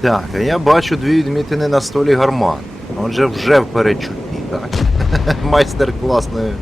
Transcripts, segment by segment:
Так, а я бачу дві відмітини на столі гармат. Отже, вже в перечутті, так. Майстер класної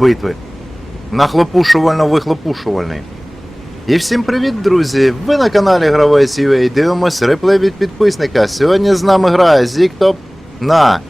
битви. Нахлопушувально-вихлопушувальний. І всім привіт, друзі! Ви на каналі Гравець UA дивимось реплей від підписника. Сьогодні з нами грає Зіктоп на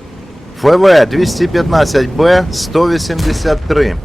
ФВ 215Б 183.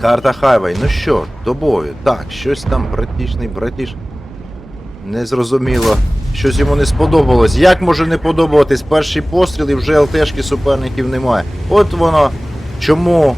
Карта Хайвей. Ну що, до бою. Так, щось там братішний, братіш. Незрозуміло. Щось йому не сподобалось. Як може не подобатись перший постріл і вже ЛТшки суперників немає? От воно чому,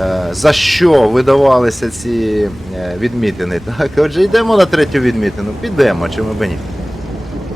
е, за що видавалися ці е, відмітини. Так, отже, йдемо на третю відмітину. Підемо, чому б ні.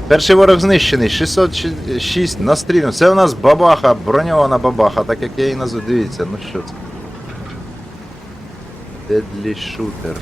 Перший ворог знищений, 606 настріляно. Це у нас бабаха, броньована бабаха, так як я її назву. Дивіться, ну що це? Deadly Shooter.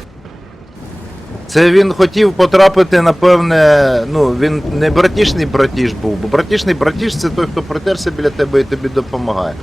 Це він хотів потрапити, напевне, ну, він не братішний братіш був, бо братішний братіш це той, хто притерся біля тебе і тобі допомагає.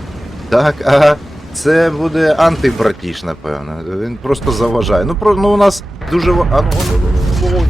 Так, а це буде антибратіш, напевно. Він просто заважає. Ну, про, ну у нас дуже. А, ну, ну, ну, ну,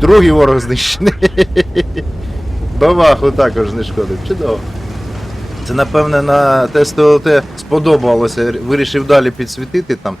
другий ворог знищений. Баваху також не шкодив. Чудово. Це, напевне, на тесту ЛТ сподобалося. Вирішив далі підсвітити там.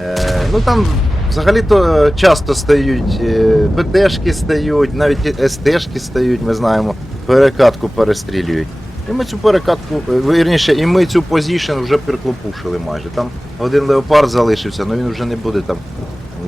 Е, ну там взагалі-то часто стають е, ПТшки стають, навіть СТшки стають, ми знаємо, перекатку перестрілюють. І ми цю перекатку, е, вірніше, і ми цю позішн вже приклопушили майже. Там один леопард залишився, але він вже не буде там,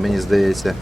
мені здається,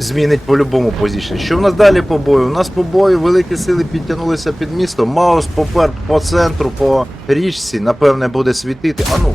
змінить по-любому позішн. Що в нас далі по бою? У нас по бою великі сили підтягнулися під місто. Маус попер по центру, по річці, напевне, буде світити. А ну,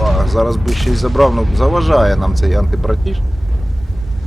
о, зараз би ще й забрав, ну заважає нам цей антибратіж.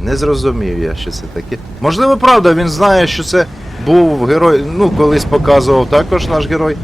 Не зрозумів я, що це таке. Можливо, правда, він знає, що це був герой. Ну, колись показував також наш герой.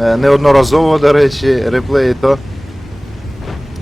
Е, Неодноразово, до речі, реплеї, то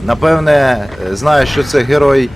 напевне знає, що це герой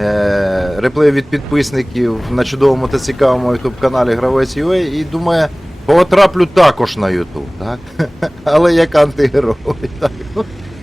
е, від підписників на чудовому та цікавому YouTube каналі Гравець UA і думає, потраплю також на YouTube, так? Але як антигерой. Так?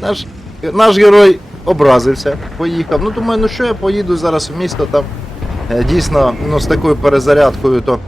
Наш, наш герой образився, поїхав. Ну думаю, ну що я поїду зараз в місто там. Е, Дійсно, ну, з такою перезарядкою, то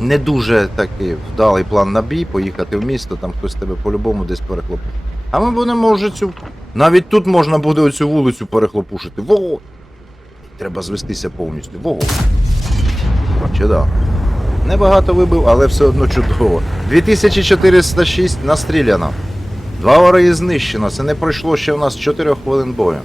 не дуже такий вдалий план на бій, поїхати в місто, там хтось тебе по-любому десь перехлопить. А ми будемо вже цю. Навіть тут можна буде оцю вулицю перехлопушити. Во! Треба звестися повністю. Во! Чудово. Небагато вибив, але все одно чудово. 2406 настріляно. Два вороги знищено. Це не пройшло ще в нас 4 хвилин бою.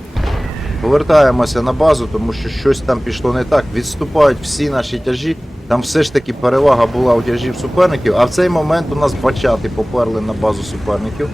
Повертаємося на базу, тому що щось там пішло не так. Відступають всі наші тяжі. Там все ж таки перевага була у тяжів суперників, а в цей момент у нас бачати поперли на базу суперників.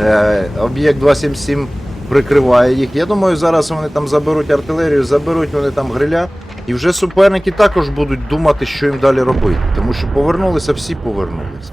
Е, об'єкт 277 прикриває їх. Я думаю, зараз вони там заберуть артилерію, заберуть вони там гриля. І вже суперники також будуть думати, що їм далі робити. Тому що повернулися, всі повернулися.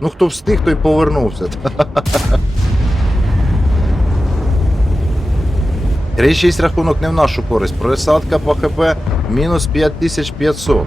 Ну хто встиг, той повернувся. 3-6 рахунок не в нашу користь. Просадка по ХП мінус 5500.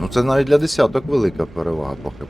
Ну це навіть для десяток велика перевага по ХП.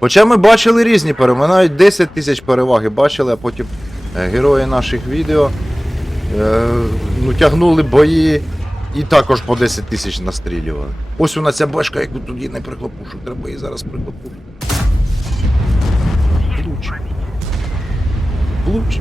Хоча ми бачили різні переваги, ми навіть 10 тисяч переваги бачили, а потім е, герої наших відео е, ну, тягнули бої і також по 10 тисяч настрілювали. Ось вона ця бешка, яку тоді не прихлопушу. Треба її зараз прихлопушити. Луч. Луч.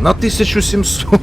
На 1700.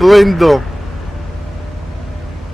Блейндом.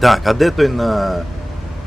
Так, а де той на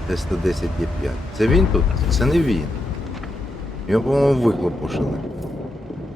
Т-110 Є5? Це він тут? Це не він. Його, по-моєму, виклопушили.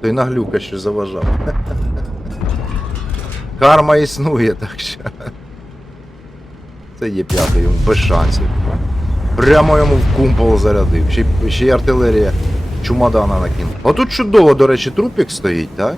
Той наглюка що заважав. Карма існує, так що. Це є п'ятий, йому без шансів. Прямо йому в кумпол зарядив. Ще, й- артилерія чумадана накинула. А тут чудово, до речі, трупік стоїть, так?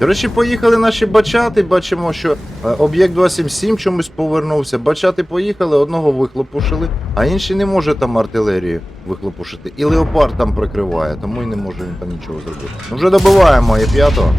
До речі, поїхали наші бачати, бачимо, що е, об'єкт 277 чомусь повернувся. Бачати поїхали, одного вихлопушили, а інший не може там артилерію вихлопушити. І леопард там прикриває, тому і не може він там нічого зробити. Ну вже добиваємо і п'ятого.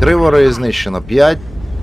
Три вороги знищено, п'ять.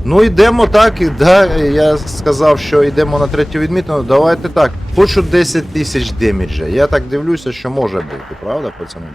Ну йдемо так, і да, я сказав, що йдемо на третю відмітину. Давайте так. Хочу 10 тисяч деміджа. Я так дивлюся, що може бути, правда, по цьому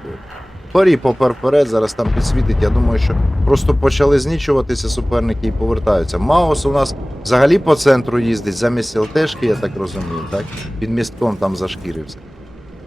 Порі попер вперед, зараз там підсвітить. Я думаю, що просто почали знічуватися суперники і повертаються. Маус у нас взагалі по центру їздить замість ЛТшки, я так розумію, так? Під містком там зашкірився.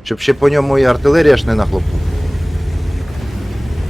Щоб ще по ньому і артилерія ж не нахлопу.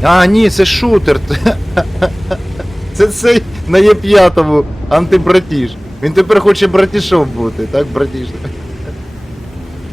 А, ні, це шутер. Це цей на Є5 антибратіж. Він тепер хоче братішом бути, так, братіш?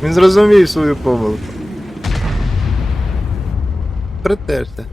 Він зрозумів свою помилку. Притерся.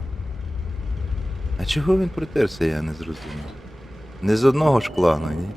А чого він притерся, я не зрозумів. Не з одного ж клану, ні?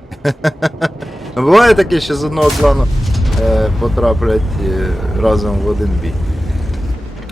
Буває таке, що з одного клану е, потраплять е, разом в один бій.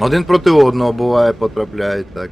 Один проти одного буває потрапляють так.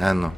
А ну.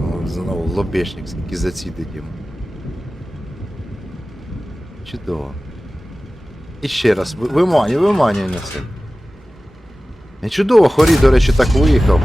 Ну, Знову лобешник, скільки зацідить йому. Чудово. І ще раз, ви- виманюй, виманюй на це. І чудово, хорі, до речі, так виїхав.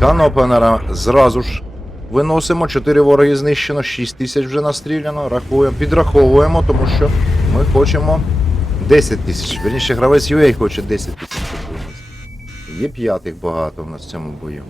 Канопенера зразу ж виносимо, 4 вороги знищено, 6 тисяч вже настріляно, рахуємо, підраховуємо, тому що ми хочемо 10 тисяч. Верніше, гравець UA хоче 10 тисяч. Є п'ятих багато в нас в цьому бою.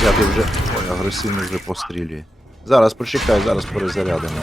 П'ятий вже ой, агресивно вже пострілює. Зараз почекай, зараз перезарядимо.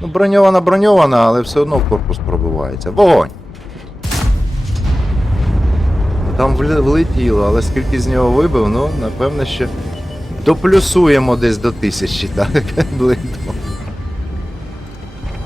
Ну, броньована, броньована, але все одно корпус пробивається. Вогонь! Там влетіло, але скільки з нього вибив, ну, напевно, що доплюсуємо десь до тисячі, так, блинку.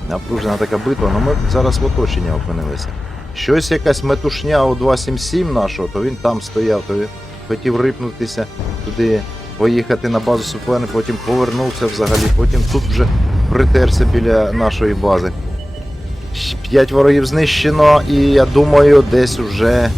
Напружена така битва, ну ми зараз в оточенні опинилися. Щось якась метушня у 277 нашого, то він там стояв, то він хотів рипнутися туди, поїхати на базу суперника, потім повернувся взагалі, потім тут вже притерся біля нашої бази. П'ять ворогів знищено, і я думаю, десь уже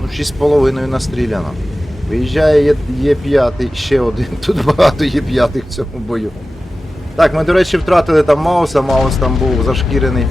ну, 6,5 настріляно. Виїжджає є п'ятий, ще один. Тут багато є п'ятих в цьому бою. Так, ми, до речі, втратили там Мауса, Маус там був зашкірений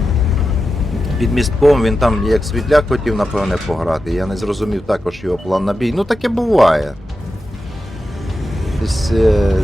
під містком, він там як світляк хотів, напевне, пограти. Я не зрозумів також його план на бій. Ну таке буває. Десь е,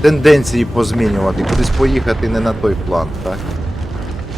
тенденції позмінювати, кудись поїхати не на той план, так?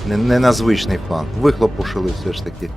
Не, не на звичний план. Вихлопушили все ж таки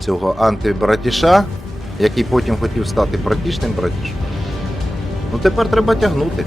цього антибратіша, який потім хотів стати братішним братішем. Ну тепер треба тягнути.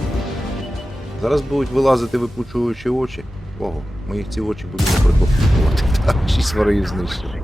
Зараз будуть вилазити випучуючі очі. Ого, ми їх ці очі будемо прикопувати. Так, шість ворогів знищили.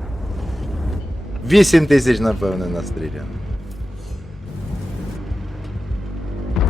Вісім тисяч, напевне, настріляно.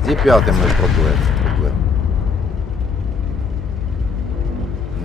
Зі п'ятими проблем. проблем.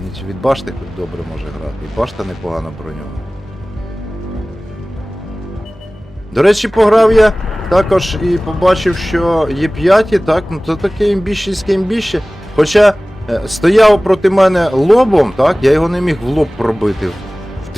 Ніч від башти хоч добре може грати. І башта непогано броньована. До речі, пограв я також і побачив, що є 5 так, ну це таке імбіщенське імбіще. Хоча е, стояв проти мене лобом, так, я його не міг в лоб пробити.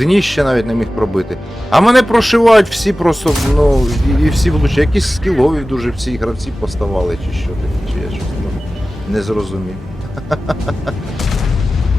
Дніще навіть не міг пробити. А мене прошивають всі просто, ну, і, і всі влучі. Якісь скілові дуже всі гравці поставали, чи що чи я щось ну, не зрозумів.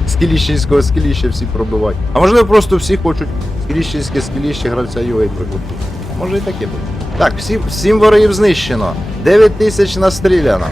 Скіліщенського скіліща всі пробивають. А можливо просто всі хочуть скіліщенське скіліще гравця UA прикупити. Може і таке буде. Так, всі, сім ворогів знищено. 9 тисяч настріляно.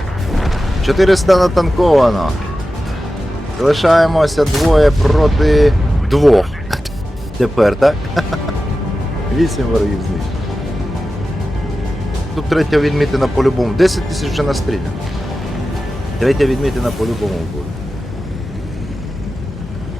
400 натанковано. Залишаємося двоє проти двох. Тепер, так? Вісім ворогів знищено. Тут третя відмітина по-любому. 10 тисяч вже настріляно. Третя відмітина по-любому буде.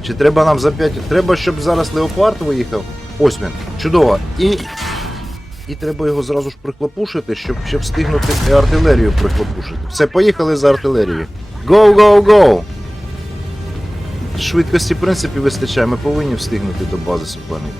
Чи треба нам за 5? Треба, щоб зараз леопард виїхав. Ось він. Чудово. І. І треба його зразу ж прихлопушити, щоб ще встигнути артилерію прихлопушити. Все, поїхали за артилерією. Go, go, go! Швидкості, в принципі, вистачає. Ми повинні встигнути до бази супернику.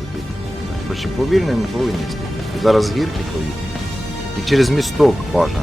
Хоч і повільно, ми повинні встигнути. Зараз гірки поїдемо. І через місток бажано.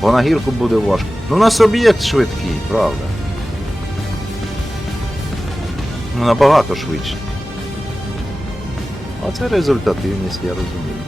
Бо на гірку буде важко. Ну, у нас об'єкт швидкий, правда. Ну, набагато швидше. А це результативність, я розумію.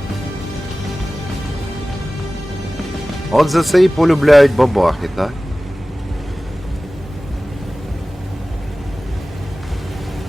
От за це і полюбляють бабахи, так?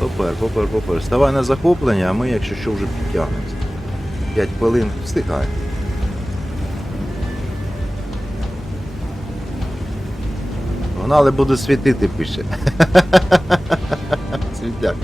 Попер, попер, попер. Ставай на захоплення, а ми, якщо що, вже підтягнемося. 5 хвилин встигаємо. Вона але буде світити, пише. Світляк.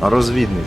Розвідник.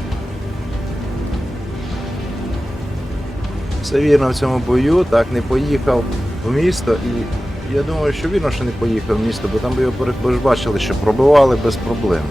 Все вірно в цьому бою, так не поїхав в місто і я думаю, що вірно, що не поїхав в місто, бо там би його ви ж бачили, що пробивали без проблем.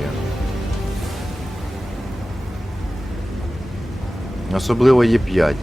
Особливо Є5.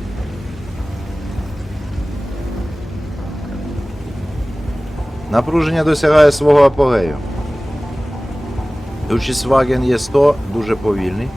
Напруження досягає свого апогею. Volkswagen є 100 дуже повільний.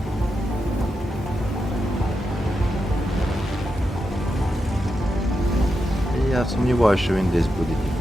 Я сумніваюся, що він десь буде.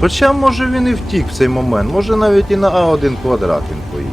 Хоча, може він і втік в цей момент, може навіть і на А1 квадрат він поїде.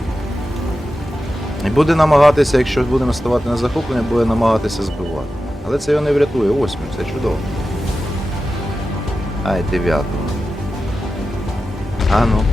І буде намагатися, якщо будемо ставати на захоплення, буде намагатися збивати. Але це його не врятує. Ось він, все чудово. Ай, дев'ятого. А ну.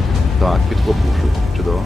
Так, підхлопушу. Чудово.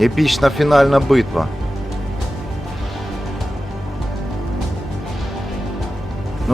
Епічна фінальна битва.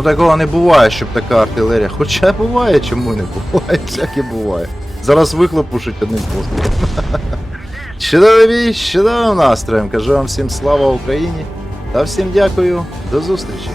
Ну такого не буває, щоб така артилерія. Хоча буває, чому не буває, всяке буває. Зараз вихлопушить одним пострілом. Чудовий бій, чудовим настроєм. Кажу вам всім слава Україні та всім дякую. До зустрічі.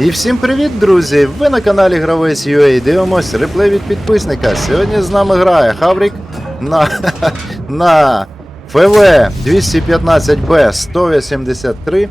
І всім привіт, друзі! Ви на каналі Гравець UA. Дивимось реплей від підписника. Сьогодні з нами грає Хаврік на, на ФВ 215Б 183.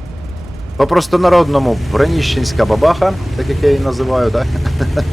По простонародному Броніщенська бабаха, так як я її називаю, так?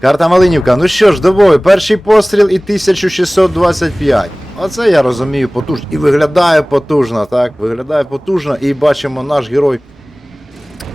Карта Малинівка. Ну що ж, до бою, перший постріл і 1625. Оце я розумію потужно. І виглядає потужно, так? Виглядає потужно. І бачимо наш герой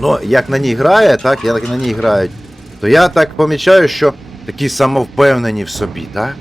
Ну, як на ній грає, так, як на ній грають, то я так помічаю, що такі самовпевнені в собі, так?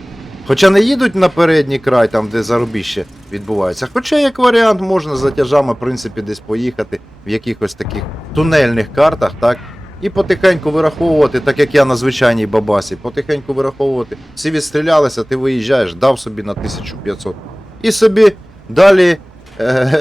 Хоча не їдуть на передній край, там, де зарубіще відбувається. Хоча, як варіант, можна за тяжами, в принципі, десь поїхати в якихось таких тунельних картах, так? І потихеньку вираховувати, так як я на звичайній бабасі, потихеньку вираховувати. Всі відстрілялися, ти виїжджаєш, дав собі на 1500. І собі далі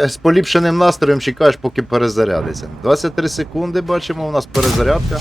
з поліпшеним настроєм чекаєш, поки перезарядиться. 23 секунди бачимо, у нас перезарядка.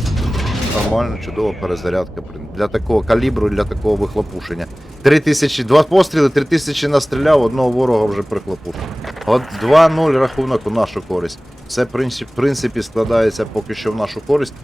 Нормально, чудова перезарядка. Для такого калібру, для такого вихлопушення. 3000, два постріли, 3000 настріляв, одного ворога вже прихлопушив. От 2-0 рахунок у нашу користь. Все в принципі складається поки що в нашу користь.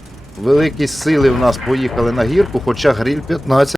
Великі сили в нас поїхали на гірку, хоча гріль 15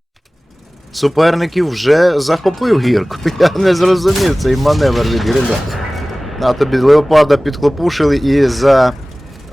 суперників вже захопив гірку. Я не зрозумів цей маневр від гриля. На тобі леопарда підхлопушили і за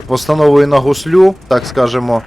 постановою на гуслю, так скажемо,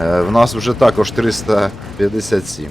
е, в нас вже також 357.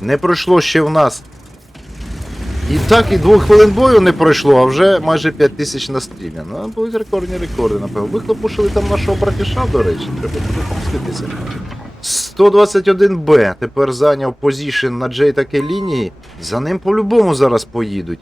Не пройшло ще в нас. І так, і двох хвилин бою не пройшло, а вже майже 5 тисяч на стрімі. Ну, будуть рекордні рекорди, напевно. Вихлопушили там нашого братіша, до речі, треба буде помститися. 121Б тепер зайняв позішн на Джей таке лінії. За ним по-любому зараз поїдуть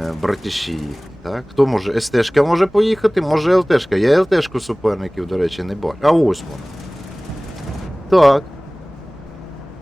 е, братіші. Так? Хто може? СТшка може поїхати, може ЛТшка. Я ЛТшку суперників, до речі, не бачу. А ось вона. Так.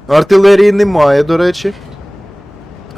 Артилерії немає, до речі.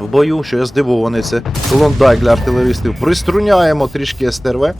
В бою, що я здивований, це клондайк для артилеристів. Приструняємо трішки СТРВ.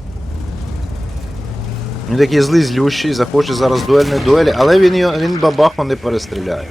Він такий злий злющий, захоче зараз дуельної дуелі, але він, він бабаху не перестріляє.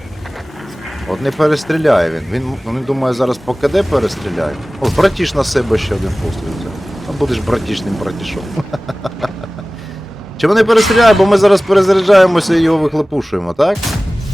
От не перестріляє він. Він, він думає, зараз по КД перестріляє. О, братіш на себе ще один взяв. А будеш братішним братішом. Чому не перестріляє, бо ми зараз перезаряджаємося і його вихлопушуємо, так?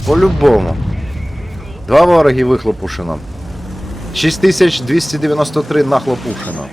По-любому. Два вороги вихлопушено. 6293 нахлопушено.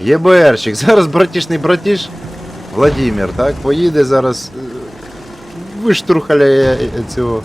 ЄБРчик. Зараз братішний братіш. Владимир, так? Поїде зараз. е, Виштурхаляє е, цього.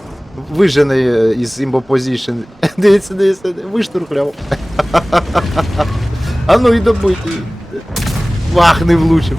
Вижене е, із імбопозішн. Дивіться, дивіться, виштурхляв. А ну і добити. Вах, не влучив.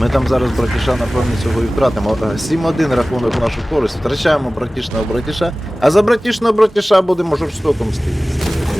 Ми там зараз братіша, напевно, цього і втратимо. Е, 7-1 рахунок в нашу користь. Втрачаємо братішного братіша, а за братішного братіша будемо жорстоко мстити.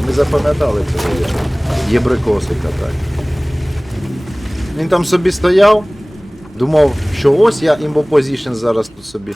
Ми запам'ятали цього єбрикосика, так. Він там собі стояв, думав, що ось я імбопозішн зараз тут собі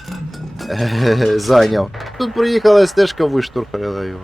зайняв. Тут приїхала стежка, виштурхала його.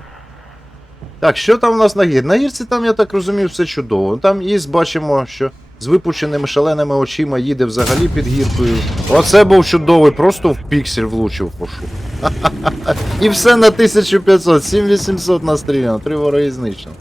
Так, що там у нас на гір? На гірці там, я так розумію, все чудово. Там із бачимо, що з випученими шаленими очима їде взагалі під гіркою. Оце був чудовий, просто в піксель влучив пошу. І все на 1500, 7800 настріляно, три вороги знищено.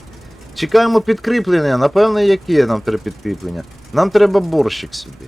Чекаємо підкріплення, напевне, яке нам треба підкріплення. Нам треба борщик сюди.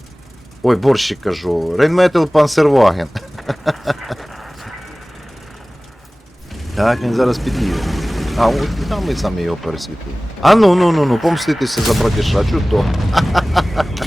Ой, борщик кажу. Рейнметал Панцерваген. Так, він зараз під'їде. А, от там ми самі його пересвітлили. А ну ну ну ну, помститися за братіша, чудо.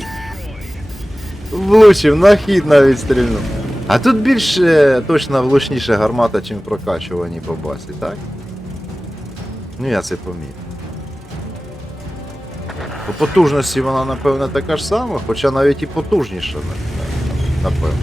Влучив, на хід навіть стрільнув. А тут більш е, точно влучніша гармата, чим в прокачуванні по басі, так? Ну я це помітив. По потужності вона, напевно, така ж сама, хоча навіть і потужніша, напевно.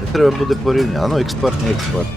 Не треба буде порівняти. Ну, експерт не експерт.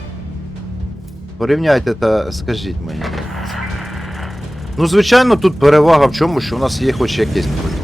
Порівняйте та скажіть мені. Ну, звичайно, тут перевага в чому, що в нас є хоч якесь правда.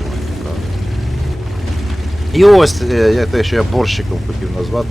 І ось е, я те, що я борщиком хотів назвати.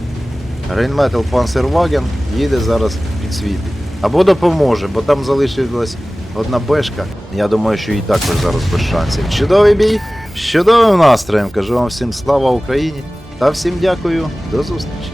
Rheinmetall Panzerwagen їде зараз підсвітить. Або допоможе, бо там залишилась одна бешка. Я думаю, що і також зараз без шансів. Чудовий бій, чудовим настроєм. Кажу вам всім слава Україні та всім дякую. До зустрічі.